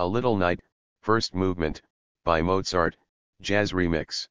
A Little Night, First Movement, by Mozart, Jazz Remix.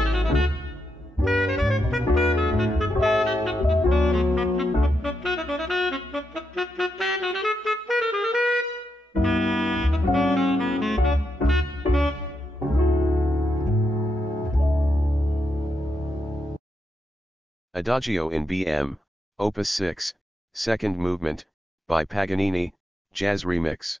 Adagio in BM, Opus 6, second movement, by Paganini, Jazz Remix.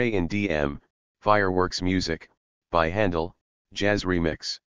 Bourrée in DM, Fireworks Music, by Handel, Jazz Remix.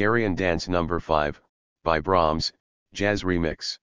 Hungarian Dance Number 5, by Brahms, Jazz Remix.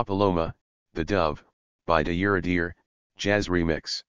La Paloma, The Dove, by De Yradier, Jazz Remix.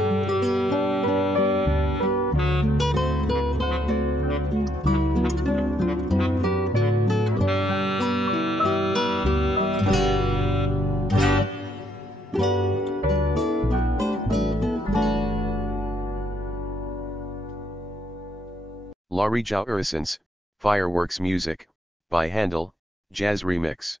La Rejouissance, Fireworks Music, by Handel, Jazz Remix.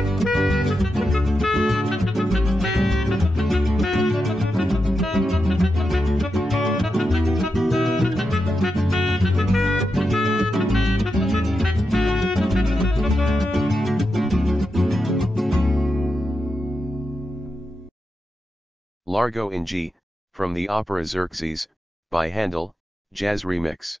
Largo in G, from the opera Xerxes, by Handel, Jazz Remix.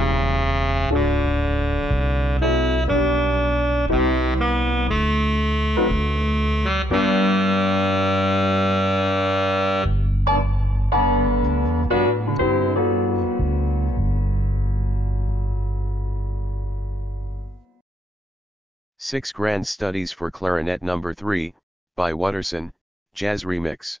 Six Grand Studies for Clarinet No. 3, by Waterson, Jazz Remix.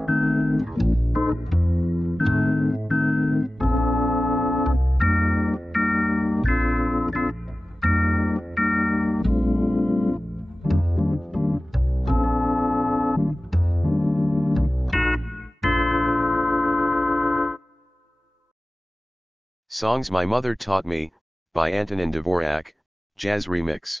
Songs My Mother Taught Me, by Antonin Dvorak, Jazz Remix.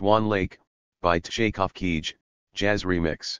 Swan Lake, by Tschaikovkij, Jazz Remix.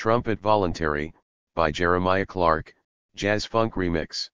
Trumpet Voluntary, by Jeremiah Clarke, Jazz Funk Remix.